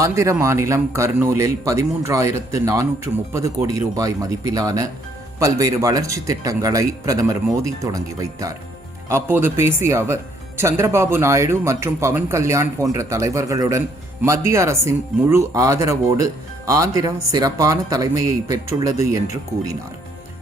ஆந்திர மாநிலம் கர்னூலில் பதிமூன்றாயிரத்து நானூற்று முப்பது கோடி ரூபாய் மதிப்பிலான பல்வேறு வளர்ச்சி திட்டங்களை பிரதமர் மோடி தொடங்கி வைத்தார். அப்போது பேசிய அவர் சந்திரபாபு நாயுடு மற்றும் பவன் கல்யாண் போன்ற தலைவர்களுடன் மத்திய அரசின் முழு ஆதரவோடு ஆந்திரா சிறப்பான தலைமையை பெற்றுள்ளது என்று கூறினார்.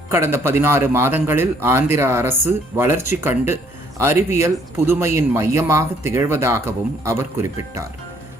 கடந்த பதினாறு மாதங்களில் ஆந்திர அரசு வளர்ச்சி கண்டு அறிவியல் புதுமையின் மையமாக திகழ்வதாகவும் அவர் குறிப்பிட்டார்.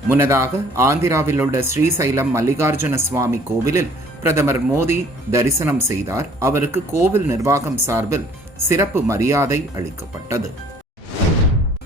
முன்னதாக ஆந்திராவில் உள்ள ஸ்ரீசைலம் மல்லிகார்ஜுன சுவாமி கோவிலில் பிரதமர் மோடி தரிசனம் செய்தார். அவருக்கு கோவில் நிர்வாகம் சார்பில் சிறப்பு மரியாதை அளிக்கப்பட்டது.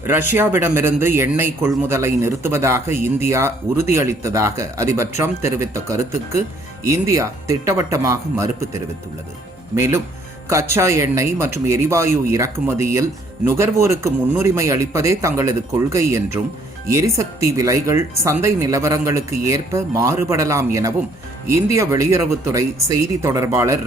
ரஷ்யாவிடமிருந்து எண்ணெய் கொள்முதலை நிறுத்துவதாக இந்தியா உறுதியளித்ததாக அதிபர் ட்ரம்ப் தெரிவித்த கருத்துக்கு இந்தியா திட்டவட்டமாக மறுப்பு தெரிவித்துள்ளது. மேலும் கச்சா எண்ணெய் மற்றும் எரிவாயு இறக்குமதியில் நுகர்வோருக்கு முன்னுரிமை அளிப்பதே தங்களது கொள்கை என்றும் எரிசக்தி விலைகள் சந்தை நிலவரங்களுக்கு ஏற்ப மாறுபடலாம் எனவும் இந்திய வெளியுறவுத்துறை செய்தி தொடர்பாளர்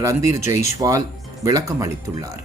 ரந்தீர் ஜெய்ஷ்வால் விளக்கம் அளித்துள்ளார்.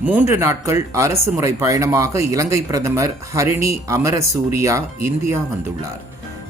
மூன்று நாட்கள் அரசு முறை பயணமாக இலங்கை பிரதமர் ஹரிணி அமரசூரியா இந்தியா வந்துள்ளார்.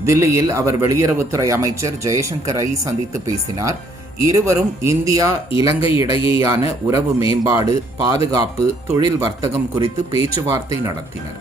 தில்லியில் அவர் வெளியுறவுத்துறை அமைச்சர் ஜெயசங்கரை சந்தித்து பேசினார். இருவரும் இந்தியா இலங்கை இடையேயான உறவு மேம்பாடு பாதுகாப்பு தொழில் வர்த்தகம் குறித்து பேச்சுவார்த்தை நடத்தினர்.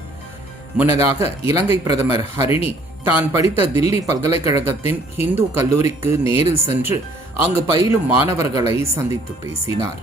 முன்னதாக இலங்கை பிரதமர் ஹரிணி தான் படித்த தில்லி பல்கலைக்கழகத்தின் ஹிந்து கல்லூரிக்கு நேரில் சென்று அங்கு பயிலும் மாணவர்களை சந்தித்து பேசினார்.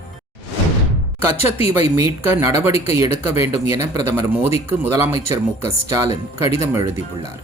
கச்சத்தீவை மீட்க நடவடிக்கை எடுக்க வேண்டும் என பிரதமர் மோடிக்கு முதலமைச்சர் மு ஸ்டாலின் கடிதம் எழுதியுள்ளார்.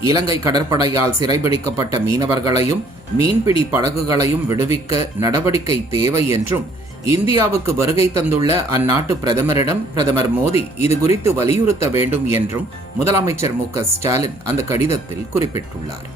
இலங்கை கடற்படையால் சிறைபிடிக்கப்பட்ட மீனவர்களையும் மீன்பிடி படகுகளையும் விடுவிக்க நடவடிக்கை தேவை என்றும் இந்தியாவுக்கு வருகை தந்துள்ள அந்நாட்டு பிரதமரிடம் பிரதமர் மோடி இது குறித்து வலியுறுத்த வேண்டும் என்றும் முதலமைச்சர் மு ஸ்டாலின் அந்த கடிதத்தில் குறிப்பிட்டுள்ளார்.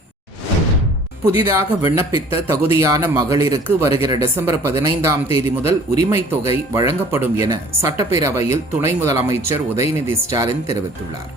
புதிதாக விண்ணப்பித்த தகுதியான மகளிருக்கு வருகிற டிசம்பர் பதினைந்தாம் தேதி முதல் உரிமை தொகை வழங்கப்படும் என சட்டப்பேரவையில் துணை முதலமைச்சர் உதயநிதி ஸ்டாலின் தெரிவித்துள்ளார்.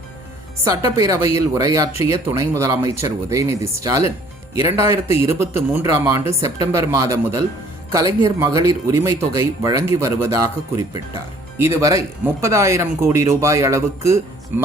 சட்டப்பேரவையில் உரையாற்றிய துணை முதலமைச்சர் உதயநிதி ஸ்டாலின் இரண்டாயிரத்து இருபத்தி மூன்றாம் ஆண்டு செப்டம்பர் மாதம் முதல் கலைஞர் மகளிர் உரிமை தொகை வழங்கி வருவதாக குறிப்பிட்டார். இதுவரை முப்பதாயிரம் கோடி ரூபாய் அளவுக்கு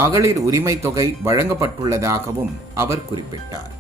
மகளிர் உரிமை தொகை வழங்கப்பட்டுள்ளதாகவும் அவர் குறிப்பிட்டார்.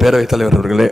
பேரவைத் தலைவர் அவர்களே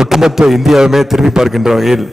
ஒட்டுமொத்த இந்தியாவுமே திரும்பி பார்க்கின்ற வகையில்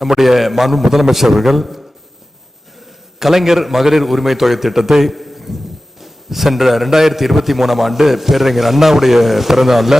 நம்முடைய மாண்பு முதலமைச்சர் அவர்கள் கலைஞர் மகளிர் உரிமை தொகை திட்டத்தை சென்ற ரெண்டாயிரத்தி இருபத்தி மூணாம் ஆண்டு பேரறிஞர் அண்ணாவுடைய பிறந்த நாளில்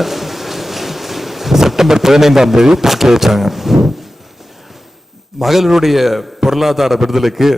செப்டம்பர் பதினைந்தாம் தேதி துவக்கி வச்சாங்க மகளிருடைய பொருளாதார விடுதலைக்கு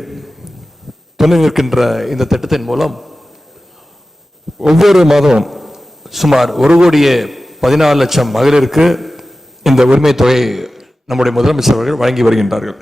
துணை நிற்கின்ற இந்த திட்டத்தின் மூலம் ஒவ்வொரு மாதம் சுமார் ஒரு கோடியே பதினாலு லட்சம் மகளிருக்கு இந்த உரிமை தொகை நம்முடைய முதலமைச்சர் அவர்கள் வழங்கி வருகின்றார்கள்.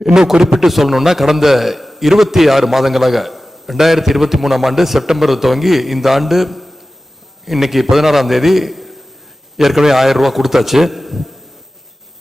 இன்னும் குறிப்பிட்டு சொல்லணும்னா கடந்த இருபத்தி ஆறு மாதங்களாக ரெண்டாயிரத்தி இருபத்தி மூணாம் ஆண்டு செப்டம்பர் துவங்கி இந்த ஆண்டு இன்னைக்கு பதினாறாம் தேதி ஏற்கனவே ஆயிரம் ரூபாய் கொடுத்தாச்சு.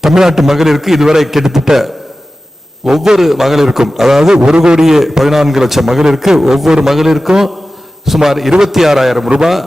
தமிழ்நாட்டு மகளிருக்கு இதுவரை கிட்டத்தட்ட ஒவ்வொரு மகளிருக்கும் அதாவது ஒரு கோடியே பதினான்கு லட்சம் மகளிருக்கு ஒவ்வொரு மகளிருக்கும் சுமார் இருபத்தி ஆறாயிரம் ரூபாய்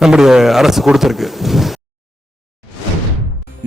நம்முடைய அரசு கொடுத்திருக்கு.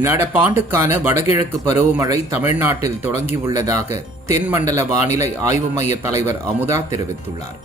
நடப்பாண்டுக்கான வடகிழக்கு பருவமழை தமிழ்நாட்டில் தொடங்கியுள்ளதாக தென்மண்டல வானிலை ஆய்வு மைய தலைவர் அமுதா தெரிவித்துள்ளார்.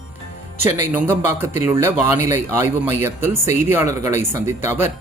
சென்னை நுங்கம்பாக்கத்தில் உள்ள வானிலை ஆய்வு மையத்தில் செய்தியாளர்களை சந்தித்த அவர்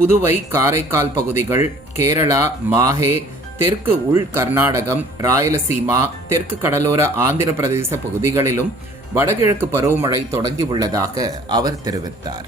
புதுவை காரைக்கால் பகுதிகள் கேரளா மாஹே தெற்கு உள் கர்நாடகம் ராயலசீமா தெற்கு கடலோர ஆந்திர பிரதேச பகுதிகளிலும் வடகிழக்கு பருவமழை தொடங்கியுள்ளதாக அவர் தெரிவித்தார்.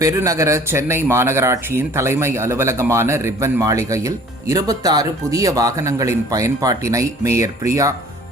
பெருநகர சென்னை மாநகராட்சியின் தலைமை அலுவலகமான ரிப்பன் மாளிகையில் இருபத்தாறு புதிய வாகனங்களின் பயன்பாட்டினை மேயர் பிரியா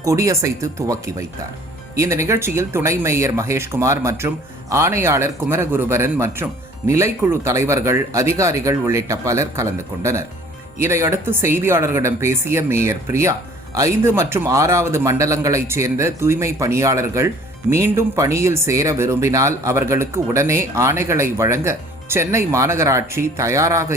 கொடியசைத்து துவக்கி வைத்தார். இந்த நிகழ்ச்சியில் துணை மேயர் மகேஷ்குமார் மற்றும் ஆணையாளர் குமரகுருபரன் மற்றும் நிலைக்குழு தலைவர்கள் அதிகாரிகள் உள்ளிட்ட பலர் கலந்து கொண்டனர். இதையடுத்து செய்தியாளர்களிடம் பேசிய மேயர் பிரியா ஐந்து மற்றும் ஆறாவது மண்டலங்களைச் சேர்ந்த தூய்மை பணியாளர்கள் மீண்டும் பணியில் சேர விரும்பினால் அவர்களுக்கு உடனே ஆணைகளை வழங்க சென்னை மாநகராட்சி தயாராக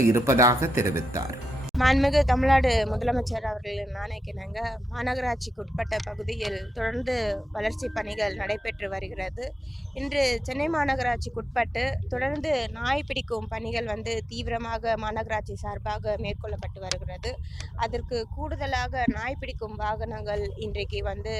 இருப்பதாக தெரிவித்தார். மாண்புமிகு தமிழ்நாடு முதலமைச்சர் அவர்களின் ஆணைக்கிணங்க மாநகராட்சிக்கு உட்பட்ட பகுதியில் தொடர்ந்து வளர்ச்சி பணிகள் நடைபெற்று வருகிறது. இன்று சென்னை மாநகராட்சிக்கு உட்பட்டு தொடர்ந்து நாய் பிடிக்கும் பணிகள் வந்து தீவிரமாக மாநகராட்சி சார்பாக மேற்கொள்ளப்பட்டு வருகிறது. அதற்கு கூடுதலாக நாய் பிடிக்கும் வாகனங்கள் இன்றைக்கு வந்து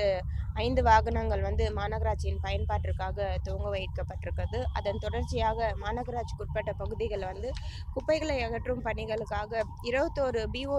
ஐந்து வாகனங்கள் வந்து மாநகராட்சியின் பயன்பாட்டிற்காக துவங்க வைக்கப்பட்டிருக்கிறது. அதன் தொடர்ச்சியாக மாநகராட்சிக்குட்பட்ட பகுதிகள் வந்து குப்பைகளை அகற்றும் பணிகளுக்காக இருபத்தோரு ஒரு பிஓ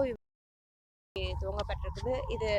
துவங்கப்பட்டிருக்குது. இது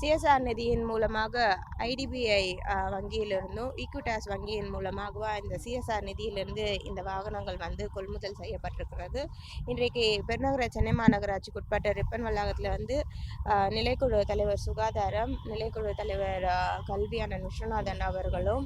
சிஎஸ்ஆர் நிதியின் மூலமாக ஐடிபிஐ வங்கியிலிருந்தும் ஈக்விட்டாஸ் வங்கியின் மூலமாகவா இந்த சிஎஸ்ஆர் நிதியிலிருந்து இந்த வாகனங்கள் வந்து கொள்முதல் செய்யப்பட்டிருக்கிறது. இன்றைக்கு பெருநகர சென்னை மாநகராட்சிக்குட்பட்ட ரிப்பன் வளாகத்தில் வந்து நிலைக்குழு தலைவர் சுகாதாரம் நிலைக்குழு தலைவர் கல்வியான விஸ்வநாதன் அவர்களும்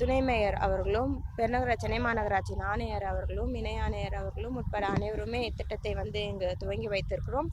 துணை மேயர் அவர்களும் பெருநகர சென்னை மாநகராட்சியின் ஆணையர் அவர்களும் இணை ஆணையர் அவர்களும் உட்பட அனைவருமே இத்திட்டத்தை வந்து இங்கு துவங்கி வைத்திருக்கிறோம்.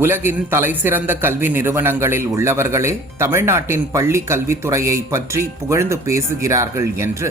உலகின் தலைசிறந்த கல்வி நிறுவனங்களில் உள்ளவர்களே தமிழ்நாட்டின் பள்ளி கல்வித்துறையை பற்றி புகழ்ந்து பேசுகிறார்கள் என்று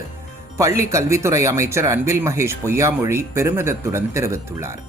பள்ளி கல்வித்துறை அமைச்சர் அன்பில் மகேஷ் பொய்யாமொழி பெருமிதத்துடன் தெரிவித்துள்ளார்.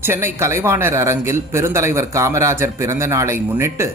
சென்னை கலைவாணர் அரங்கில் பெருந்தலைவர் காமராஜர் பிறந்த நாளை முன்னிட்டு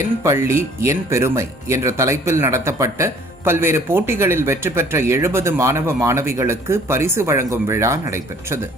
என் பள்ளி என் பெருமை என்ற தலைப்பில் நடத்தப்பட்ட பல்வேறு போட்டிகளில் வெற்றி பெற்ற எழுபது மாணவ மாணவிகளுக்கு பரிசு வழங்கும் விழா நடைபெற்றது.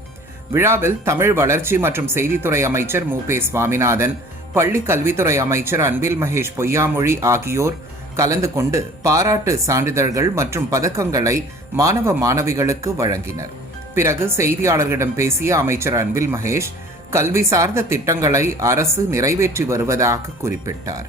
விழாவில் தமிழ் வளர்ச்சி மற்றும் செய்தித்துறை அமைச்சர் மு. பே. சுவாமிநாதன் பள்ளி கல்வித்துறை அமைச்சர் அன்பில் மகேஷ் பொய்யாமொழி ஆகியோர் கலந்து கொண்டு பாராட்டு சான்றிதழ்கள் மற்றும் பதக்கங்களை மாணவ மாணவிகளுக்கு வழங்கினர். பிறகு செய்தியாளர்களிடம் பேசிய அமைச்சர் அன்பில் மகேஷ் கல்வி சார்ந்த திட்டங்களை அரசு நிறைவேற்றி வருவதாக குறிப்பிட்டார்.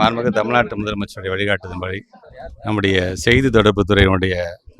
மாண்புமிகு தமிழ்நாட்டு முதலமைச்சருடைய வழிகாட்டுதன்படி நம்முடைய செய்தி தொடர்பு துறையினுடைய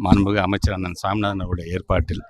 மாண்புமிகு அமைச்சர் அண்ணன் சாமிநாதன் அவருடைய ஏற்பாட்டில்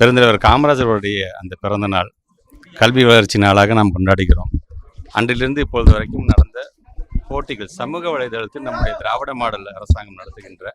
பெருந்தலைவர் காமராஜருடைய அந்த பிறந்த நாள் கல்வி வளர்ச்சி நாளாக நாம் கொண்டாடுகிறோம். அன்றிலிருந்து இப்பொழுது வரைக்கும் நடந்த போட்டிகள் சமூக வலைதளத்தில் நம்முடைய திராவிட மாடல் அரசாங்கம் நடத்துகின்ற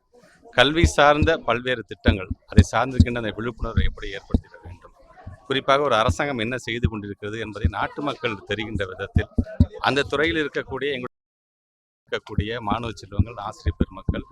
கல்வி சார்ந்த பல்வேறு திட்டங்கள் அதை சார்ந்திருக்கின்ற அந்த விழிப்புணர்வை எப்படி ஏற்படுத்திட வேண்டும்? குறிப்பாக ஒரு அரசாங்கம் என்ன செய்து கொண்டிருக்கிறது என்பதை நாட்டு மக்கள் தெரிகின்ற விதத்தில் அந்த துறையில் இருக்கக்கூடிய எங்களுடைய இருக்கக்கூடிய மாணவ செல்வங்கள் ஆசிரியர் பெருமக்கள்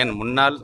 ஏன் முன்னாள்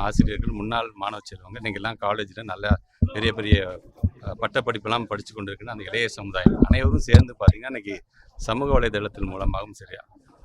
ஆசிரியர்கள் முன்னாள் மாணவ செல்வங்கள் நீங்கள்லாம் காலேஜில் நல்ல பெரிய பெரிய பட்டப்படிப்பெல்லாம் படித்து கொண்டிருக்கிற அந்த இளைய சமுதாயம். அனைவரும் சேர்ந்து பார்த்தீங்கன்னா இன்றைக்கி சமூக வலைதளத்தின் மூலமாகவும் சரியா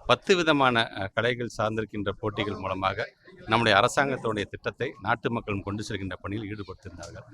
பத்து விதமான கலைகள் சார்ந்திருக்கின்ற போட்டிகள் மூலமாக நம்முடைய அரசாங்கத்தினுடைய திட்டத்தை நாட்டு மக்களும் கொண்டு செல்கின்ற பணியில் ஈடுபடுத்தியிருந்தார்கள்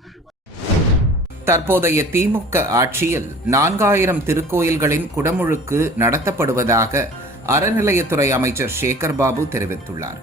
தற்போதைய திமுக ஆட்சியில் நான்காயிரம் திருக்கோயில்களின் குடமுழுக்கு நடத்தப்படுவதாக அறநிலையத்துறை அமைச்சர் சேகர் பாபு தெரிவித்துள்ளார்.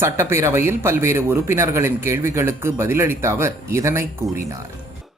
சட்டப்பேரவையில் பல்வேறு உறுப்பினர்களின் கேள்விகளுக்கு பதிலளித்த அவர் இதனை கூறினார்.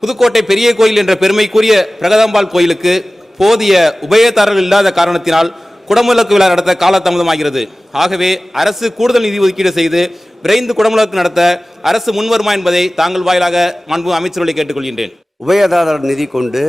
புதுக்கோட்டை பெரிய கோயில் என்ற பெருமைக்குரிய பிரகதாம்பாள் கோயிலுக்கு போதிய உபயதாரர்கள் இல்லாத காரணத்தினால் குடமுழக்கு விழா நடத்த காலதாமதமாகிறது. ஆகவே அரசு கூடுதல் நிதி ஒதுக்கீடு செய்து விரைந்து குடமுழக்கு நடத்த அரசு முன்வருமா என்பதை தாங்கள் வாயிலாக மாண்பு அமைச்சர்களை கேட்டுக்கொள்கின்றேன். உபயதாரர் நிதி கொண்டு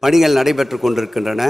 பணிகள் நடைபெற்று கொண்டிருக்கின்றன.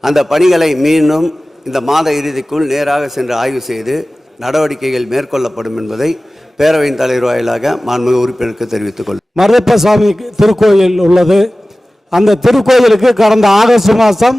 அந்த பணிகளை மீண்டும் இந்த மாத இறுதிக்குள் நேராக சென்று ஆய்வு செய்து நடவடிக்கைகள் மேற்கொள்ளப்படும் என்பதை பேரவையின் தலைவர் வாயிலாக மாண்புமிகு உறுப்பினருக்கு தெரிவித்துக் கொள்கிறேன். மருதப்பசாமி திருக்கோயில் உள்ளது. அந்த திருக்கோயிலுக்கு கடந்த ஆகஸ்ட் மாதம்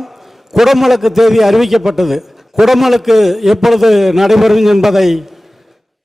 குடமுழக்கு தேதி அறிவிக்கப்பட்டது. குடமுழக்கு எப்பொழுது நடைபெறும் என்பதை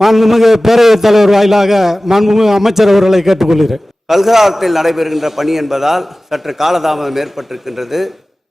மாண்புமிகு பேரவைத் தலைவர் வாயிலாக மாண்புமிகு அமைச்சர் அவர்களை கேட்டுக்கொள்கிறேன். கல்கத்தாத்தில் நடைபெறுகின்ற பணி என்பதால் சற்று காலதாமதம் ஏற்பட்டிருக்கின்றது.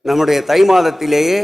நம்முடைய தை மாதத்திலேயே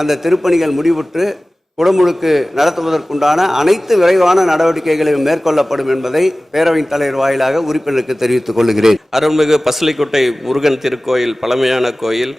அந்த திருப்பணிகள் முடிவுற்று குடமுழுக்கு நடத்துவதற்குண்டான அனைத்து விரைவான நடவடிக்கைகளையும் மேற்கொள்ளப்படும் என்பதை பேரவையின் தலைவர் வாயிலாக உறுப்பினருக்கு தெரிவித்துக் கொள்கிறேன். அருள்மிகு பசலிக்கோட்டை முருகன் திருக்கோயில் பழமையான கோயில்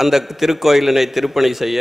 அந்த திருக்கோயிலினை திருப்பணி செய்ய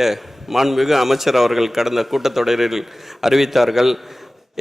மாண்புமிகு அமைச்சர் அவர்கள் கடந்த கூட்டத்தொடரில் அறிவித்தார்கள்.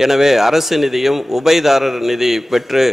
எனவே அரசு நிதியும் உபயதாரர் நிதி பெற்று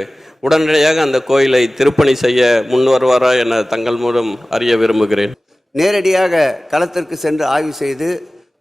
உடனடியாக அந்த கோயிலை திருப்பணி செய்ய முன்வருவாரா என தங்கள் மூலம் அறிய விரும்புகிறேன். நேரடியாக களத்திற்கு சென்று ஆய்வு செய்து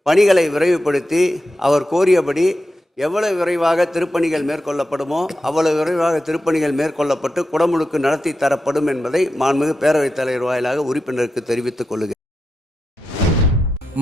பணிகளை விரைவுபடுத்தி அவர் கோரியபடி எவ்வளவு விரைவாக திருப்பணிகள் மேற்கொள்ளப்படுமோ அவ்வளவு விரைவாக திருப்பணிகள் மேற்கொள்ளப்பட்டு குடமுழுக்கு நடத்தி தரப்படும் என்பதை மாண்புமிகு பேரவைத் தலைவர் வாயிலாக உறுப்பினருக்கு தெரிவித்துக் கொள்கிறேன்.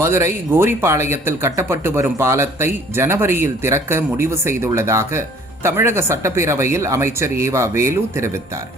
மதுரை கோரிப்பாளையத்தில் கட்டப்பட்டு வரும் பாலத்தை ஜனவரியில் திறக்க முடிவு செய்துள்ளதாக தமிழக சட்டப்பேரவையில் அமைச்சர் ஏவா வேலு தெரிவித்தார்.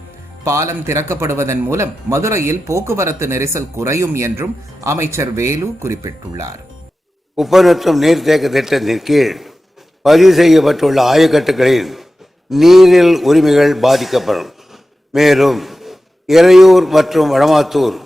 பாலம் திறக்கப்படுவதன் மூலம் மதுரையில் போக்குவரத்து நெரிசல் குறையும் என்றும் அமைச்சர் வேலு குறிப்பிட்டுள்ளார். உப்பநத்தம் நீர்த்தேக்க திட்டத்தின் கீழ் பதிவு செய்யப்பட்டுள்ள ஆயக்கட்டுகளின் நீரில் உரிமைகள் பாதிக்கப்படும். மேலும் எறையூர் மற்றும் வடமாத்தூர்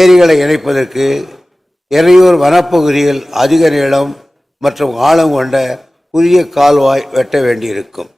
ஏரிகளை இணைப்பதற்கு எறையூர் வனப்பகுதியில் அதிக நீளம் மற்றும் ஆழம் கொண்ட புதிய கால்வாய் வெட்ட வேண்டியிருக்கும்.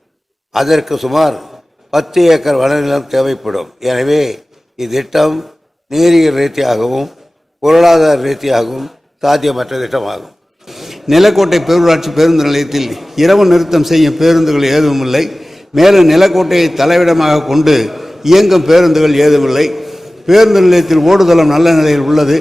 அதற்கு சுமார் பத்து ஏக்கர் வனநிலம் தேவைப்படும். எனவே இத்திட்டம் நீரியல் ரீதியாகவும் பொருளாதார ரீதியாகவும் சாத்தியமற்ற திட்டமாகும். நிலக்கோட்டை பேரூராட்சி பேருந்து நிலையத்தில் இரவு நிறுத்தம் செய்யும் பேருந்துகள் ஏதுமில்லை. மேலும் நிலக்கோட்டையை தலைவிடமாக கொண்டு இயங்கும் பேருந்துகள் ஏதுமில்லை. பேருந்து நிலையத்தில் ஓடுதளம் நல்ல நிலையில் உள்ளது.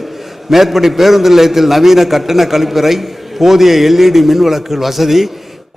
மேற்படி பேருந்து நிலையத்தில் நவீன கட்டண கழிப்பறை போதிய எல்இடி மின் விளக்குகள் வசதி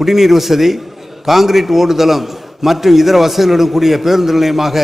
குடிநீர் வசதி காங்கிரீட் ஓடுதளம் மற்றும் இதர வசதிகளுடன் கூடிய பேருந்து நிலையமாக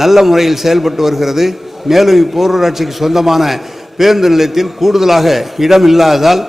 நல்ல முறையில் செயல்பட்டு வருகிறது. மேலும் இப்பேரூராட்சிக்கு சொந்தமான பேருந்து நிலையத்தில் கூடுதலாக இடம் இல்லாததால்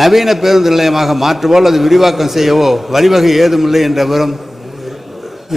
நவீன பேருந்து நிலையமாக மாற்றவோ அல்லது விரிவாக்கம் செய்யவோ வழிவகை ஏதுமில்லை என்ற விவரம்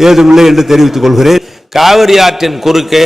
ஏதுமில்லை என்று தெரிவித்துக் கொள்கிறேன். காவிரி ஆற்றின் குறுக்கே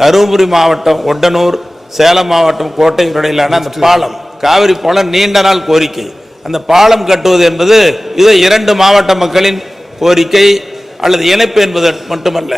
தருமபுரி மாவட்டம் ஒட்டனூர் சேலம் மாவட்டம் கோட்டை இடையிலான அந்த பாலம் காவிரி பாலம் நீண்ட நாள் கோரிக்கை. அந்த பாலம் கட்டுவது என்பது இது இரண்டு மாவட்ட மக்களின் கோரிக்கை. அல்லது இணைப்பு என்பது மட்டுமல்ல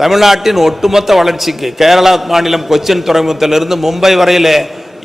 தமிழ்நாட்டின் ஒட்டுமொத்த வளர்ச்சிக்கு கேரளா மாநிலம் கொச்சின் துறைமுகத்திலிருந்து மும்பை வரையிலே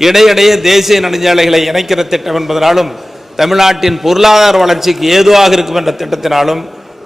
இடையிடையே தேசிய நெடுஞ்சாலைகளை இணைக்கிற திட்டம் என்பதனாலும் தமிழ்நாட்டின் பொருளாதார வளர்ச்சிக்கு ஏதுவாக இருக்கும் என்ற திட்டத்தினாலும்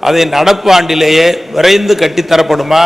அதை நடப்பு ஆண்டிலேயே விரைந்து கட்டித்தரப்படுமா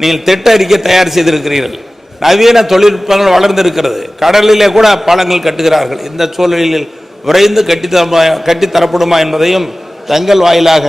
நீங்கள் திட்ட அறிக்கை தயார் செய்திருக்கிறீர்கள். நவீன தொழில்நுட்பங்கள் வளர்ந்திருக்கிறது. கடலிலே கூட பாலங்கள் கட்டுகிறார்கள். இந்த சூழலில் விரைந்து கட்டித்தர கட்டித்தரப்படுமா என்பதையும் தங்கள் வாயிலாக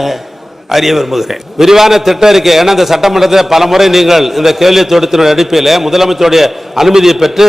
அறிய விரும்புகிறேன். விரிவான திட்ட அறிக்கை. ஏன்னா இந்த சட்டமன்றத்தில் பலமுறை நீங்கள் இந்த கேள்வி தொடுத்தினுடைய அடிப்படையில் முதலமைச்சருடைய அனுமதியை பெற்று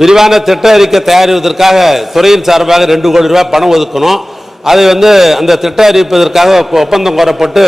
விரிவான திட்ட அறிக்கை தயாரிப்பதற்காக துறையின் சார்பாக ரெண்டு கோடி ரூபாய் பணம் ஒதுக்கணும். அதை வந்து அந்த திட்ட அறிவிப்பதற்காக ஒப்பந்தம் கோரப்பட்டு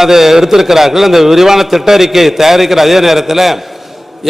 அதை எடுத்திருக்கிறார்கள். அந்த விரிவான திட்ட அறிக்கை தயாரிக்கிற அதே நேரத்தில்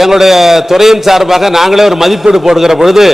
எங்களுடைய துறையின் சார்பாக நாங்களே ஒரு மதிப்பீடு போடுகிற பொழுது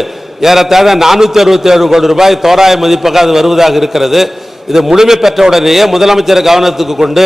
ஏறத்தாழ நானூற்றி அறுபத்தி ஏழு கோடி ரூபாய் தோராய மதிப்பாக அது வருவதாக இருக்கிறது. இது முழுமை பெற்ற உடனேயே முதலமைச்சர் கவனத்துக்கு கொண்டு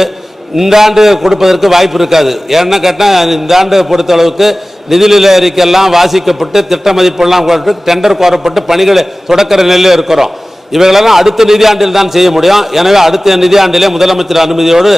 இந்த ஆண்டு கொடுப்பதற்கு வாய்ப்பு இருக்காது. ஏன்னா கேட்டால் இந்த ஆண்டு பொறுத்தளவுக்கு நிதிநிலை அறிக்கையெல்லாம் வாசிக்கப்பட்டு திட்ட மதிப்பெல்லாம் கொண்டு டெண்டர் கோரப்பட்டு பணிகளை தொடக்கிற நிலையில் இருக்கிறோம். இவைகளெல்லாம் அடுத்த நிதியாண்டில் தான் செய்ய முடியும். எனவே அடுத்த நிதியாண்டிலே முதலமைச்சர் அனுமதியோடு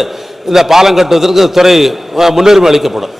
இந்த பாலம் கட்டுவதற்கு துறை முன்னுரிமை அளிக்கப்படும்.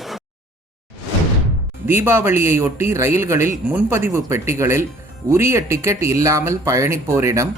தீபாவளியையொட்டி ரயில்களில் முன்பதிவு பெட்டிகளில் உரிய டிக்கெட் இல்லாமல் பயணிப்போரிடம்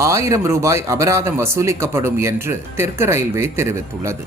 ஆயிரம் ரூபாய் அபராதம் வசூலிக்கப்படும் என்று தெற்கு ரயில்வே தெரிவித்துள்ளது.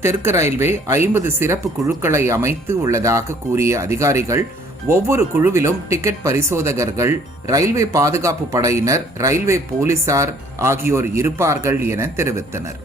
தெற்கு ரயில்வே ஐம்பது சிறப்பு குழுக்களை அமைத்து உள்ளதாக கூறிய அதிகாரிகள் ஒவ்வொரு குழுவிலும் டிக்கெட் பரிசோதகர்கள் ரயில்வே பாதுகாப்பு படையினர் ரயில்வே போலீசார் ஆகியோர் இருப்பார்கள் என தெரிவித்தனர்.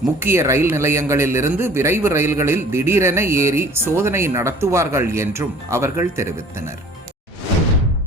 முக்கிய ரயில் நிலையங்களிலிருந்து விரைவு ரயில்களில் திடீரென ஏறி சோதனை நடத்துவார்கள் என்றும் அவர்கள் தெரிவித்தனர்.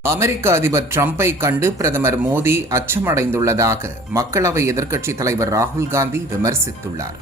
அமெரிக்க அதிபர் டிரம்பை கண்டு பிரதமர் மோடி அச்சமடைந்துள்ளதாக மக்களவை எதிர்க்கட்சித் தலைவர் ராகுல் காந்தி விமர்சித்துள்ளார்.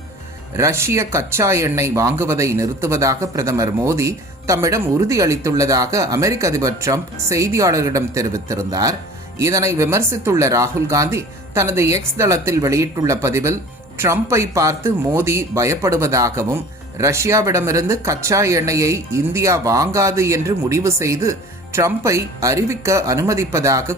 ரஷ்ய கச்சா எண்ணெய் வாங்குவதை நிறுத்துவதாக பிரதமர் மோடி தம்மிடம் உறுதியளித்துள்ளதாக அமெரிக்க அதிபர் ட்ரம்ப் செய்தியாளர்களிடம் தெரிவித்திருந்தார். இதனை விமர்சித்துள்ள ராகுல் காந்தி தனது எக்ஸ் தளத்தில் வெளியிட்டுள்ள பதிவில் ட்ரம்ப்பை பார்த்து மோடி பயப்படுவதாகவும் ரஷ்யாவிடமிருந்து கச்சா எண்ணெயை இந்தியா வாங்காது என்று முடிவு செய்து ட்ரம்ப்பை அறிவிக்க அனுமதிப்பதாக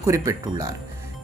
குறிப்பிட்டுள்ளார்.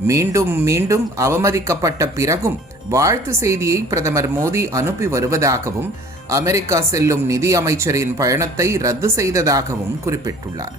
மீண்டும் மீண்டும் அவமதிக்கப்பட்ட பிறகும் வாழ்த்து செய்தியை பிரதமர் மோடி அனுப்பி வருவதாகவும் அமெரிக்கா செல்லும் நிதி அமைச்சரின் பயணத்தை ரத்து செய்ததாகவும் குறிப்பிட்டுள்ளார்.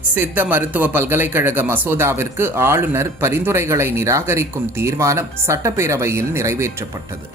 சித்த மருத்துவ பல்கலைக்கழக மசோதாவிற்கு ஆளுநர் பரிந்துரைகளை நிராகரிக்கும் தீர்மானம் சட்டப்பேரவையில் நிறைவேற்றப்பட்டது.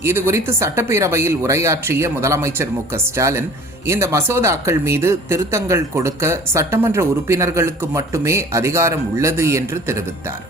இதுகுறித்து சட்டப்பேரவையில் உரையாற்றிய முதலமைச்சர் மு ஸ்டாலின் இந்த மசோதாக்கள் மீது திருத்தங்கள் கொடுக்க சட்டமன்ற உறுப்பினர்களுக்கு மட்டுமே அதிகாரம் உள்ளது என்று தெரிவித்தார்.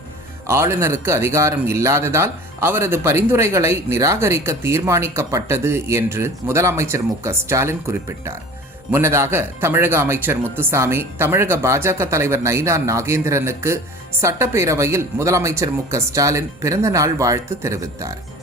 ஆளுநருக்கு அதிகாரம் இல்லாததால் அவரது பரிந்துரைகளை நிராகரிக்க தீர்மானிக்கப்பட்டது என்று முதலமைச்சர் மு ஸ்டாலின் குறிப்பிட்டார். முன்னதாக தமிழக அமைச்சர் முத்துசாமி தமிழக பாஜக தலைவர் நயினார் நாகேந்திரனுக்கு சட்டப்பேரவையில் முதலமைச்சர் மு ஸ்டாலின் பிறந்தநாள் வாழ்த்து தெரிவித்தார்.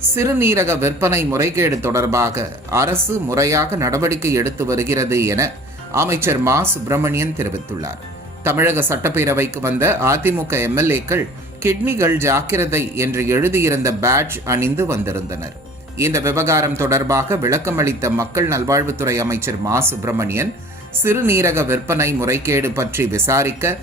சிறுநீரக விற்பனை முறைகேடு தொடர்பாக அரசு முறையாக நடவடிக்கை எடுத்து வருகிறது என அமைச்சர் மா. சுப்பிரமணியன் தெரிவித்துள்ளார். தமிழக சட்டப்பேரவைக்கு வந்த அதிமுக எம்எல்ஏக்கள் கிட்னிகள் ஜாக்கிரதை என்று எழுதியிருந்த பேட்ஜ் அணிந்து வந்திருந்தனர். இந்த விவகாரம் தொடர்பாக விளக்கமளித்த மக்கள் நல்வாழ்வுத்துறை அமைச்சர் மா. சுப்பிரமணியன் சிறுநீரக விற்பனை முறைகேடு பற்றி விசாரிக்க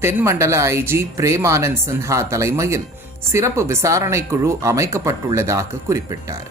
தென்மண்டல ஐஜி பிரேமானந்த் சின்ஹா தலைமையில் சிறப்பு விசாரணைக்குழு அமைக்கப்பட்டுள்ளதாக குறிப்பிட்டார்.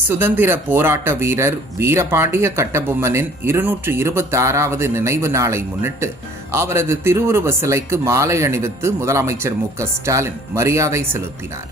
சுதந்திர போராட்ட வீரர் வீரபாண்டிய கட்டபொம்மனின் இருநூற்று இருபத்தி ஆறாவது நினைவு நாளை முன்னிட்டு அவரது திருவுருவ சிலைக்கு மாலை அணிவித்து முதலமைச்சர் மு ஸ்டாலின் மரியாதை செலுத்தினார்.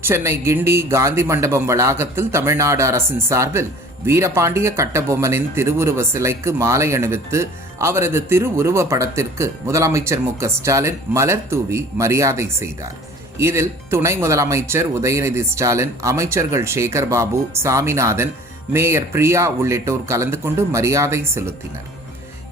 சென்னை கிண்டி காந்தி மண்டபம் வளாகத்தில் தமிழ்நாடு அரசின் சார்பில் வீரபாண்டிய கட்டபொம்மனின் திருவுருவ சிலைக்கு மாலை அணிவித்து அவரது திருவுருவ படத்திற்கு முதலமைச்சர் மு க ஸ்டாலின் மலர் தூவி மரியாதை செய்தார். இதில் துணை முதலமைச்சர் உதயநிதி ஸ்டாலின் அமைச்சர்கள் சேகர் பாபு சாமிநாதன் மேயர் பிரியா உள்ளிட்டோர் கலந்து கொண்டு மரியாதை செலுத்தினர்.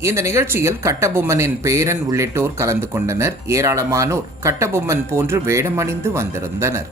இந்த நிகழ்ச்சியில் கட்டபொம்மனின் பேரன் உள்ளிட்டோர் கலந்து கொண்டனர். ஏராளமானோர் கட்டபொம்மன் போன்று வேடமணிந்து வந்திருந்தனர்.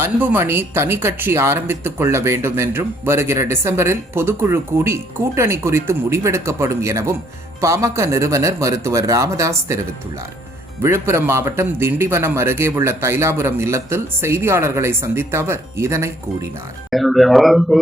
அன்புமணி தனி கட்சி ஆரம்பித்துக் கொள்ள வேண்டும் என்றும் வருகிற டிசம்பரில் பொதுக்குழு கூடி கூட்டணி குறித்து முடிவெடுக்கப்படும் எனவும் பாமக நிறுவனர் மருத்துவர் ராமதாஸ் தெரிவித்துள்ளார். விழுப்புரம் மாவட்டம் திண்டிவனம் அருகே உள்ள தைலாபுரம் இல்லத்தில் செய்தியாளர்களை சந்தித்த அவர் இதனை கூறினார். என்னுடைய வளர்ப்பு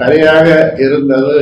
சரியாக இருந்தது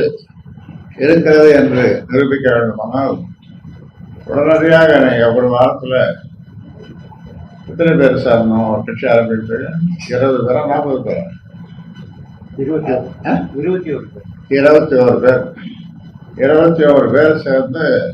இருக்கிறது என்று நிரூபிக்க வேண்டுமானால் உடனடியாக ஒரு வாரத்தில் எத்தனை பேர் சாரணும் ஒரு கட்சி ஆரம்பித்து இருபது பேரா நாற்பது பேரா? இருபத்தி இருபத்தி ஒரு இருபத்தி ஒரு பேர். இருபத்தி ஒரு பேர் சேர்ந்து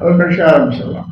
ஒரு கட்சி ஆரம்பிச்சிடலாம்.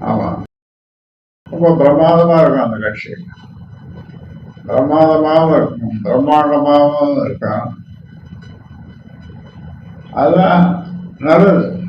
ஆமாம் ரொம்ப பிரமாதமா இருக்கும் அந்த கட்சி. பிரமாதமாகவும் இருக்கும் பிரம்மாண்டமாகவும் இருக்கும். அதுதான் நல்லது.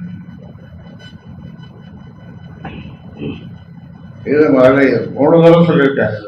இது மகளிர் மூணு தடவை சொல்லியிருக்காங்க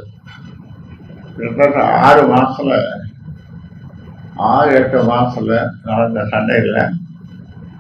கிட்டத்தட்ட ஆறு மாதத்தில் ஆறு எட்டு மாதத்தில் நடந்த சண்டையில்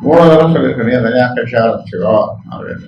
மூணு தடவை சொல்லியிருக்கேன் நீ தனியாக கட்சி ஆரம்பிச்சுக்கோ அப்படின்னு.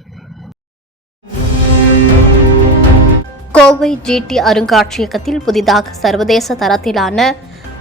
கோவை ஜிடி அருங்காட்சியகத்தில் புதிதாக சர்வதேச தரத்திலான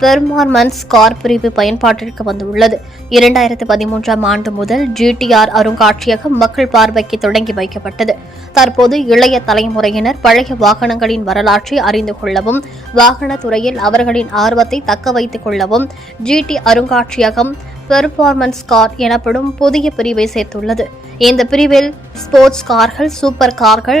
பெர்மார்மன்ஸ் கார் பிரிவு பயன்பாட்டிற்கு வந்துள்ளது. இரண்டாயிரத்து பதிமூன்றாம் ஆண்டு முதல் ஜிடிஆர் அருங்காட்சியகம் மக்கள் பார்வைக்கு தொடங்கி வைக்கப்பட்டது. தற்போது இளைய தலைமுறையினர் பழைய வாகனங்களின் வரலாற்றை அறிந்து கொள்ளவும் வாகன துறையில் அவர்களின் ஆர்வத்தை தக்க வைத்துக் கொள்ளவும் ஜிடி அருங்காட்சியகம் பெர்ஃபார்மன்ஸ் கார் எனப்படும் புதிய பிரிவை சேர்த்துள்ளது. இந்த பிரிவில் ஸ்போர்ட்ஸ் கார்கள் சூப்பர் கார்கள்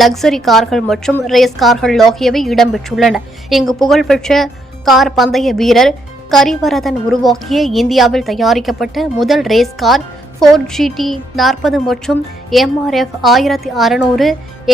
லக்ஸரி கார்கள் மற்றும் ரேஸ் கார்கள் ஆகியவை இடம்பெற்றுள்ளன. இங்கு புகழ்பெற்ற கார் பந்தய வீரர் கரிவரதன் உருவாக்கிய இந்தியாவில் தயாரிக்கப்பட்ட முதல் ரேஸ் கார் ஃபோர்ட் ஜிடி நாற்பது மற்றும் எம்ஆர்எஃப் ஆயிரத்தி அறுநூறு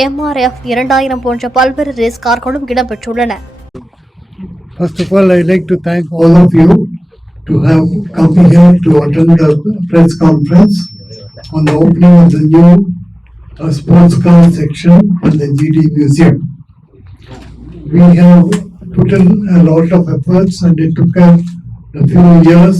எம்ஆர்எஃப் இரண்டாயிரம் போன்ற பல்வேறு ரேஸ் கார்களும் இடம்பெற்றுள்ளன First of all, I'd like to thank all of you to have come here to attend the press conference on the opening of the new uh, sports car section in the GD Museum. We have put in a lot of efforts and it took us a few years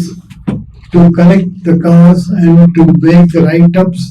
to collect the cars and to make the write-ups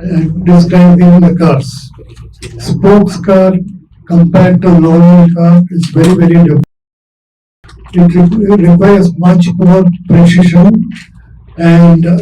uh, describing the cars. Sports car compared to normal car is very, very different. It re- requires much more precision and uh,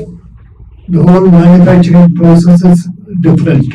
the whole manufacturing process is different.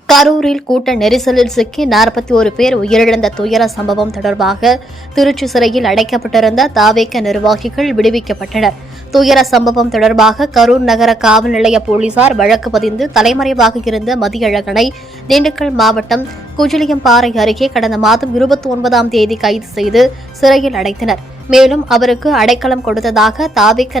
கரூரில் கூட்ட நெரிசலில் சிக்கி நாற்பத்தி ஒரு பேர் உயிரிழந்த துயர சம்பவம் தொடர்பாக திருச்சி சிறையில் அடைக்கப்பட்டிருந்த தாவேக்க நிர்வாகிகள் விடுவிக்கப்பட்டனர். துயர சம்பவம் தொடர்பாக கரூர் நகர காவல் நிலைய போலீசார் வழக்கு பதிந்து தலைமறைவாக இருந்த மதியழகனை திண்டுக்கல் மாவட்டம் குஜிலியம்பாறை அருகே கடந்த மாதம் இருபத்தி ஒன்பதாம் தேதி கைது செய்து சிறையில் அடைத்தனர். மேலும் அவருக்கு அடைக்கலம் கொடுத்ததாக தாவிக்க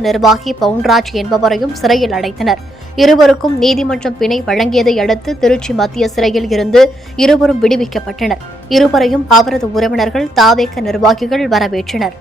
நிர்வாகி பவுன்ராஜ் என்பவரையும் சிறையில் அடைத்தனர். இருவருக்கும் நீதிமன்றம் பிணை வழங்கியதை அடுத்து திருச்சி மத்திய சிறையில் இருந்து இருவரும் விடுவிக்கப்பட்டனர். இருவரையும் அவரது உறவினர்கள் தாவேக்க நிர்வாகிகள் வரவேற்றனர்.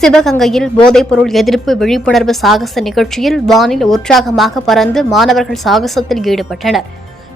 சிவகங்கையில் போதைப்பொருள் எதிர்ப்பு விழிப்புணர்வு சாகச நிகழ்ச்சியில் வானில் உற்சாகமாக பறந்து மாணவர்கள் சாகசத்தில் ஈடுபட்டனர்.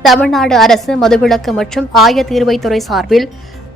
தமிழ்நாடு அரசு மதுவிலக்கு மற்றும் ஆயத்தீர்வைத்துறை சார்பில்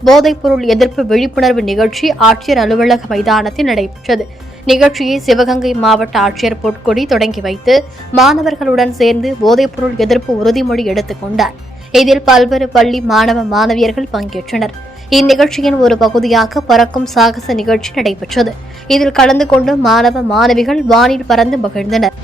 போதைப்பொருள் எதிர்ப்பு விழிப்புணர்வு நிகழ்ச்சி ஆட்சியர் அலுவலக மைதானத்தில் நடைபெற்றது. நிகழ்ச்சியை சிவகங்கை மாவட்ட ஆட்சியர் பொற்கொடி தொடங்கி வைத்து மாணவர்களுடன் சேர்ந்து போதைப்பொருள் எதிர்ப்பு உறுதிமொழி எடுத்துக் கொண்டார். இதில் பல்வேறு பள்ளி மாணவ மாணவியர்கள் பங்கேற்றனர். இந்நிகழ்ச்சியின் ஒரு பகுதியாக பறக்கும் சாகச நிகழ்ச்சி நடைபெற்றது. இதில் கலந்து கொண்டு மாணவ மாணவிகள் வானில் பறந்து மகிழ்ந்தனர்.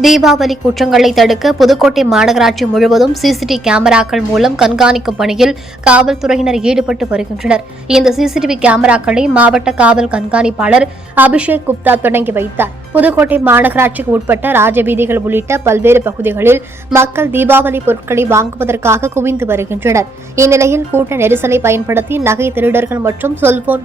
தீபாவளி குற்றங்களை தடுக்க புதுக்கோட்டை மாநகராட்சி முழுவதும் சிசிடிவி கேமராக்கள் மூலம் கண்காணிக்கும் பணியில் காவல்துறையினர் ஈடுபட்டு வருகின்றனர். இந்த சிசிடிவி கேமராக்களை மாவட்ட காவல் கண்காணிப்பாளர் அபிஷேக் குப்தா தொடங்கி வைத்தார். புதுக்கோட்டை மாநகராட்சிக்கு உட்பட்ட ராஜவீதிகள் உள்ளிட்ட பல்வேறு பகுதிகளில் மக்கள் தீபாவளி பொருட்களை வாங்குவதற்காக குவிந்து வருகின்றனர். இந்நிலையில் கூட்ட நெரிசலை பயன்படுத்தி நகை திருடர்கள் மற்றும் செல்போன்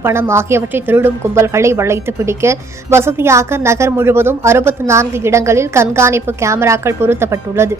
பணம் ஆகியவற்றை திருடும் கும்பல்களை வளைத்து பிடிக்க வசதியாக நகர் முழுவதும் அறுபத்தி நான்கு இடங்களில் கண்காணிப்பு கேமராக்கள் பொருத்தப்பட்டுள்ளது.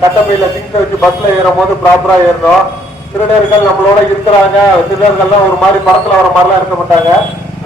திங்ஸ் வச்சு பஸ்ல ஏறும் போது ப்ராப்பரா ஏறணும். திருடர்கள் நம்மளோட இருக்கிறாங்க. திருடர்கள்லாம் ஒரு மாதிரி படத்துல வர மாதிரிலாம் இருக்க மாட்டாங்க.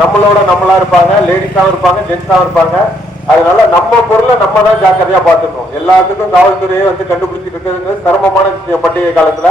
நம்மளோட நம்மளா இருப்பாங்க லேடிஸாவும் இருப்பாங்க ஜென்ஸாவும் இருப்பாங்க. அதனால நம்ம பொருளை நம்ம தான் ஜாக்கிரதையா பார்த்துக்கணும். எல்லாத்துக்கும் காவல்துறையை வந்து கண்டுபிடிச்சிட்டு இருக்கிறது சிரமமான விஷயம் பண்டிகை காலத்துல.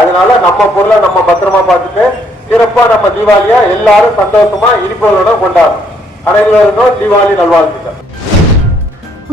அதனால நம்ம பொருளை நம்ம பத்திரமா பார்த்துட்டு சிறப்பா நம்ம தீபாவளியா எல்லாரும் சந்தோஷமா இனிப்பதோட கொண்டாடணும். அனைவருக்கும் தீபாவளி நல்வாழ்த்துக்கள்.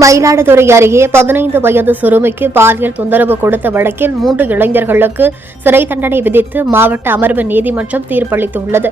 மயிலாடுதுறை அருகே பதினைந்து வயது சிறுமிக்கு பாலியல் தொந்தரவு கொடுத்த வழக்கில் மூன்று இளைஞர்களுக்கு சிறை தண்டனை விதித்து மாவட்ட அமர்வு நீதிமன்றம் தீர்ப்பளித்துள்ளது.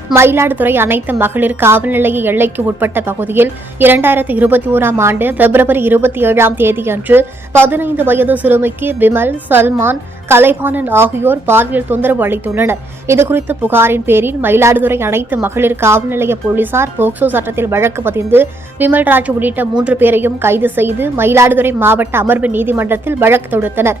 மயிலாடுதுறை அனைத்து மகளிர் காவல் நிலைய எல்லைக்கு உட்பட்ட பகுதியில் இரண்டாயிரத்தி இருபத்தி ஓராம் ஆண்டு பிப்ரவரி இருபத்தி ஏழாம் தேதியன்று பதினைந்து வயது சிறுமிக்கு விமல் சல்மான் கலைவாணன் ஆகியோர் பாலியல் தொந்தரவு அளித்துள்ளனர். இதுகுறித்து புகாரின் பேரில் மயிலாடுதுறை அனைத்து மகளிர் காவல் நிலைய போலீசார் போக்சோ சட்டத்தில் வழக்கு பதிந்து விமல்ராஜ் உள்ளிட்ட மூன்று பேரையும் கைது செய்து மயிலாடுதுறை மாவட்ட அமர்வு நீதிமன்றத்தில் வழக்கு தொடுத்தனர்.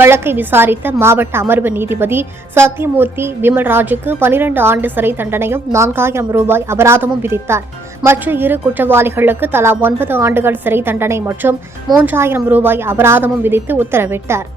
வழக்கை விசாரித்த மாவட்ட அமர்வு நீதிபதி சத்யமூர்த்தி விமல்ராஜுக்கு பனிரண்டு ஆண்டு சிறை தண்டனையும் நான்காயிரம் ரூபாய் அபராதமும் விதித்தார். மற்ற இரு குற்றவாளிகளுக்கு தலா ஒன்பது ஆண்டுகள் சிறை தண்டனை மற்றும் மூன்றாயிரம் ரூபாய் அபராதமும் விதித்து உத்தரவிட்டார்.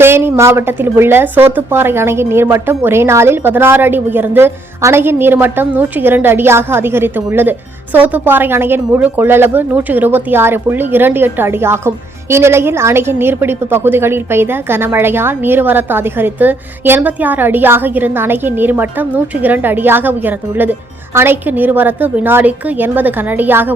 தேனி மாவட்டத்தில் உள்ள சோத்துப்பாறை அணையின் நீர்மட்டம் ஒரே நாளில் பதினாறு அடி உயர்ந்து அணையின் நீர்மட்டம் நூற்றி இரண்டு அடியாக அதிகரித்து உள்ளது. சோத்துப்பாறை அணையின் முழு கொள்ளளவு நூற்றி இருபத்தி ஆறு புள்ளி இரண்டு எட்டு அடியாகும். இந்நிலையில் அணையின் நீர்பிடிப்பு பகுதிகளில் பெய்த கனமழையால் நீர்வரத்து அதிகரித்து எண்பத்தி ஆறு அடியாக இருந்த அணையின் நீர்மட்டம் நூற்றி இரண்டு அடியாக உயர்ந்துள்ளது. அணைக்கு நீர்வரத்து வினாடிக்கு எண்பது கனடியாக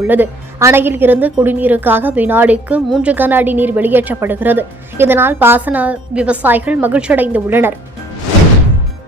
உள்ளது. அணையில் இருந்து குடிநீருக்காக வினாடிக்கு மூன்று கன அடி நீர் வெளியேற்றப்படுகிறது. இதனால் பாசன விவசாயிகள் மகிழ்ச்சியடைந்து உள்ளனர்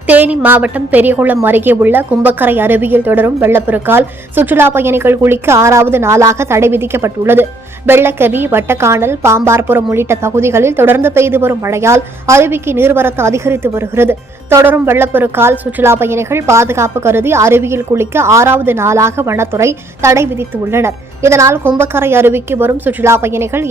தேனி மாவட்டம் பெரியகுளம் அருகே உள்ள கும்பக்கரை அருவியில் தொடரும் வெள்ளப்பெருக்கால் சுற்றுலா பயணிகள் குளிக்க ஆறாவது நாளாக தடை விதிக்கப்பட்டுள்ளது. வெள்ளக்கவி வட்டக்கானல் பாம்பார்புரம் உள்ளிட்ட பகுதிகளில் தொடர்ந்து பெய்து வரும் மழையால் அருவிக்கு நீர்வரத்து அதிகரித்து வருகிறது. தொடரும் வெள்ளப்பெருக்கால் சுற்றுலா பயணிகள் பாதுகாப்பு கருதி அருவியில் குளிக்க ஆறாவது நாளாக வனத்துறை தடை விதித்து உள்ளனர் இதனால் கும்பக்கரை அருவிக்கு வரும் சுற்றுலா பயணிகள்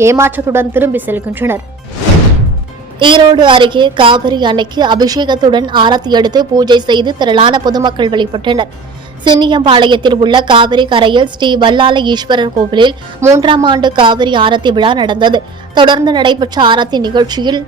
ஏமாற்றத்துடன் திரும்பி செல்கின்றனர். ஈரோடு அருகே காவிரி அணைக்கு அபிஷேகத்துடன் ஆரத்தி எடுத்து பூஜை செய்து திரளான பொதுமக்கள் வழிபட்டனர். சின்னியம்பாளையத்தில் உள்ள காவிரி கரையில் ஸ்ரீ வல்லால ஈஸ்வரர் கோவிலில் மூன்றாம் ஆண்டு காவிரி ஆரத்தி விழா நடந்தது. தொடர்ந்து நடைபெற்ற ஆரத்தி நிகழ்ச்சியில்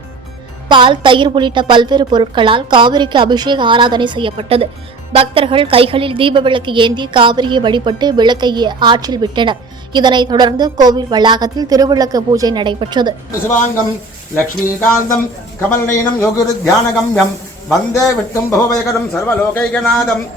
பால் தயிர் உள்ளிட்ட பல்வேறு பொருட்களால் காவிரிக்கு அபிஷேக ஆராதனை செய்யப்பட்டது. பக்தர்கள் கைகளில் தீப விளக்கு ஏந்தி காவிரியை வழிபட்டு விளக்கை ஆற்றில் விட்டனர். இதனைத் தொடர்ந்து கோவில் வளாகத்தில் திருவிளக்கு பூஜை நடைபெற்றது. சிவாங்கம் லட்சுமிகாந்தம் கமல்நயனம் யோகிருத்தியானகம்யம் வந்தே விட்டும் பகுபயகரம் சர்வலோகைகநாதம்.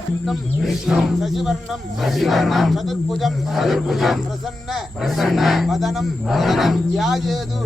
சசிவர்ணம் சதுர்புஜம் பிரசன்ன. வதனம் யாயேது.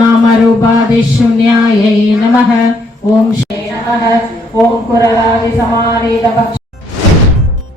नामरूपादिशून्यायै नमः। ॐ श्री नमः। ॐ कुरलादिसमानेदपक्ष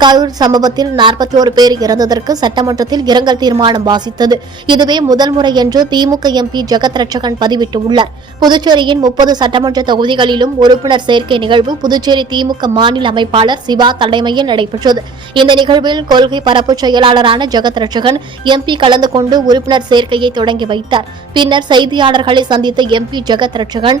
கரூர் சம்பவத்தில் நாற்பத்தி ஒரு பேர் இறந்ததற்கு சட்டமன்றத்தில் இரங்கல் தீர்மானம் வாசித்தது. இதுவே முதல் முறை என்று திமுக எம்பி ஜெகத் ரட்சகன் பதிவிட்டுள்ளார். புதுச்சேரியின் முப்பது சட்டமன்ற தொகுதிகளிலும் உறுப்பினர் சேர்க்கை நிகழ்வு புதுச்சேரி திமுக மாநில அமைப்பாளர் சிவா தலைமையில் நடைபெற்றது. இந்த நிகழ்வில் கொள்கை பரப்பு செயலாளரான ஜெகத் ரட்சகன் எம்பி கலந்து கொண்டு உறுப்பினர் சேர்க்கையை தொடங்கி வைத்தார். பின்னர் செய்தியாளர்களை சந்தித்த எம்பி ஜெகத் ரட்சகன்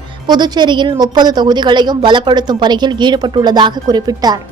புதுச்சேரியில் முப்பது தொகுதிகளையும் பலப்படுத்தும் பணியில் ஈடுபட்டுள்ளதாக குறிப்பிட்டார்.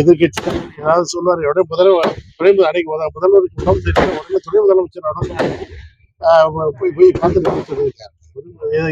எதிர்கட்சி ஏதாவது சொல்லுவார்? உடனே முதல்வர் துணை முதல் அன்னைக்கு முதல் முதல்வருக்கு உடம்பு சரியில்லை உடனே துணை முதலமைச்சர் உடனே போய் போய் பார்த்துட்டு சொல்லியிருக்காரு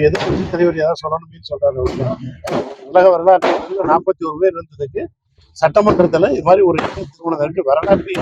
எதிர்கட்சி தலைவர் ஏதாவது சொல்லணும்னு சொல்றாரு உலக வரலாற்று நாற்பத்தி ஒரு பேர் இருந்ததுக்கு சட்டமன்றத்துல இது மாதிரி ஒரு திருமணம் இருக்கு. வரலாற்று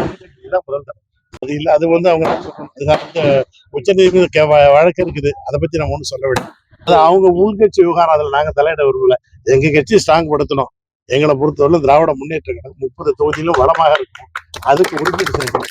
தான் முதல் தடவை. அது இல்ல அது வந்து அவங்க சொல்லணும், உச்ச நீதிமன்ற வழக்கு இருக்குது. அதை பத்தி நம்ம ஒன்றும் சொல்ல வேண்டும். அது அவங்க உள்கட்சி விவகாரம் அதில் நாங்கள் தலையிட விரும்பல. எங்க கட்சி ஸ்ட்ராங் படுத்தணும். எங்களை பொறுத்தவரை திராவிட முன்னேற்ற கழகம் முப்பது தொகுதியிலும் வளமாக இருக்கும். அதுக்கு உறுப்பினர் செய்யணும்.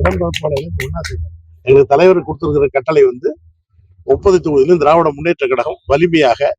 உடன்பிறப்பாளையம் ஒன்றா எங்களுக்கு தலைவர் கொடுத்திருக்கிற கட்டளை வந்து முப்பது தொகுதியிலும் திராவிட முன்னேற்ற கழகம் வலிமையாக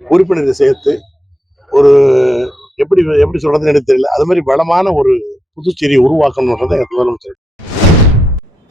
உறுப்பினரை சேர்த்து ஒரு எப்படி எப்படி சொல்றதுன்னு எனக்கு தெரியல. அது மாதிரி வளமான ஒரு புதுச்சேரியை உருவாக்கணுன்றதை எங்க முதலமைச்சர்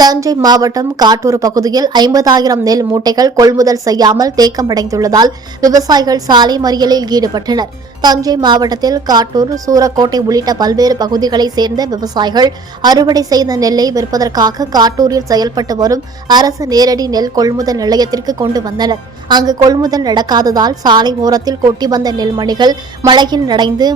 தஞ்சை மாவட்டம் காட்டூர் பகுதியில் ஐம்பதாயிரம் நெல் மூட்டைகள் கொள்முதல் செய்யாமல் தேக்கமடைந்துள்ளதால் விவசாயிகள் சாலை மறியலில் ஈடுபட்டனர். தஞ்சை மாவட்டத்தில் காட்டூர் சூரக்கோட்டை உள்ளிட்ட பல்வேறு பகுதிகளைச் சேர்ந்த விவசாயிகள் அறுவடை செய்த நெல்லை விற்பதற்காக காட்டூரில் செயல்பட்டு வரும் அரசு நேரடி நெல் கொள்முதல் நிலையத்திற்கு கொண்டு வந்தனர். அங்கு கொள்முதல் நடக்காததால் சாலை ஓரத்தில் கொட்டி வந்த நெல்மணிகள் மழையில் நடைந்து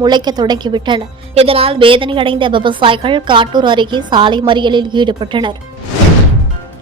முளைக்க தொடங்கிவிட்டன. இதனால் வேதனையடைந்த விவசாயிகள் காட்டூர் அருகே சாலை மறியலில் ஈடுபட்டனர்.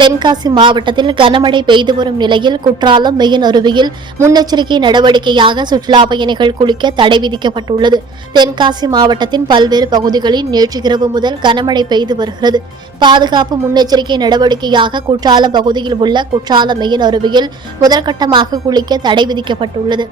தென்காசி மாவட்டத்தில் கனமழை பெய்து வரும் நிலையில் குற்றாலம் மெயின் அருவியில் முன்னெச்சரிக்கை நடவடிக்கையாக சுற்றுலா பயணிகள் குளிக்க தடை விதிக்கப்பட்டுள்ளது. தென்காசி மாவட்டத்தின் பல்வேறு பகுதிகளில் நேற்று இரவு முதல் கனமழை பெய்து வருகிறது. பாதுகாப்பு முன்னெச்சரிக்கை நடவடிக்கையாக குற்றாலம் பகுதியில் உள்ள குற்றாலம் மெயின் அருவியில் முதற்கட்டமாக குளிக்க தடை விதிக்கப்பட்டுள்ளது.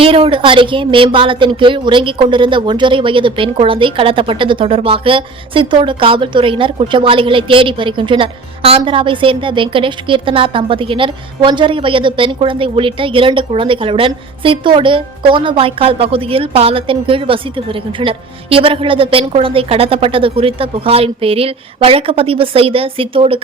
ஈரோடு அருகே மேம்பாலத்தின் கீழ் உறங்கிக் கொண்டிருந்த ஒன்றரை வயது பெண் குழந்தை கடத்தப்பட்டது தொடர்பாக சித்தோடு காவல்துறையினர் குற்றவாளிகளை தேடி வருகின்றனர். ஆந்திராவை சேர்ந்த வெங்கடேஷ் கீர்த்தனா தம்பதியினர் ஒன்றரை வயது பெண் குழந்தை உள்ளிட்ட இரண்டு குழந்தைகளுடன் சித்தோடு கோணவாய்க்கால் பகுதியில் பாலத்தின் கீழ் வசித்து வருகின்றனர். இவர்களது பெண் குழந்தை கடத்தப்பட்டது குறித்த புகாரின் பேரில் வழக்கு பதிவு செய்த சித்தோடு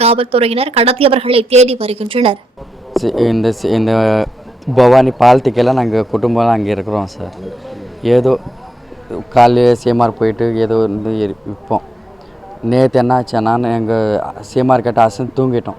காவல்துறையினர் கடத்தியவர்களை தேடி வருகின்றனர். இந்த சி- பவானி பாலத்துக்கெல்லாம் நாங்கள் குடும்பம்லாம் அங்கே இருக்கிறோம் சார். ஏதோ காலையில் சீமார் போயிட்டு ஏதோ வந்து விற்போம் நேற்று என்ன ஆச்சுன்னா எங்கள் சீமார் கிட்ட அசந்து தூங்கிட்டோம்.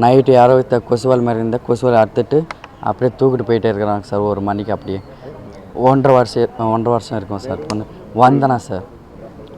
நைட்டு யாரோ இந்த கொசுவால் மாதிரி இருந்தால் கொசுவால் அறுத்துட்டு அப்படியே தூக்கிட்டு போயிட்டே இருக்கிறாங்க சார் ஒரு மணிக்கு அப்படியே. ஒன்றரை வருஷம் ஒன்றரை வருஷம் இருக்கும் சார். பொண்ணு வந்தனா சார்.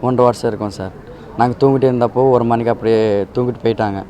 ஒன்றரை வருஷம் இருக்கும் சார். நாங்கள் தூங்கிட்டு இருந்தப்போ ஒரு மணிக்கு அப்படியே தூங்கிட்டு போயிட்டாங்க.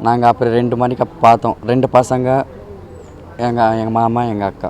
நாங்கள் அப்புறம் ரெண்டு மணிக்கு அப்போ பார்த்தோம். ரெண்டு பசங்க எங்கள் எங்கள் மாமா எங்கள் அக்கா.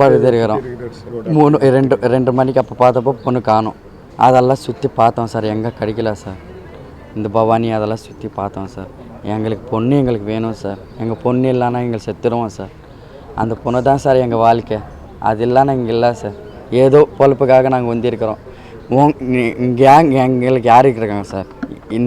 படுத்து இருக்கிறோம். மூணு ரெண்டு ரெண்டு மணிக்கு அப்போ பார்த்தப்போ பொண்ணு காணும். அதெல்லாம் சுற்றி பார்த்தோம் சார். எங்கே கிடைக்கல சார். இந்த பவானி அதெல்லாம் சுற்றி பார்த்தோம் சார். எங்களுக்கு பொண்ணு எங்களுக்கு வேணும் சார். எங்கள் பொண்ணு இல்லைன்னா எங்களுக்கு செத்துருவோம் சார். அந்த பொண்ணு தான் சார் எங்கள் வாழ்க்கை. அது இல்லைன்னா இங்கே இல்லை சார். ஏதோ பொழப்புக்காக நாங்கள் வந்திருக்கிறோம். உங் கேங் எங்களுக்கு யார் இருக்கிறாங்க சார்?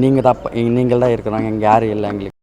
நீங்கள் தான் நீங்கள் தான் இருக்கிறோம். எங்கள் யாரும் இல்லை எங்களுக்கு.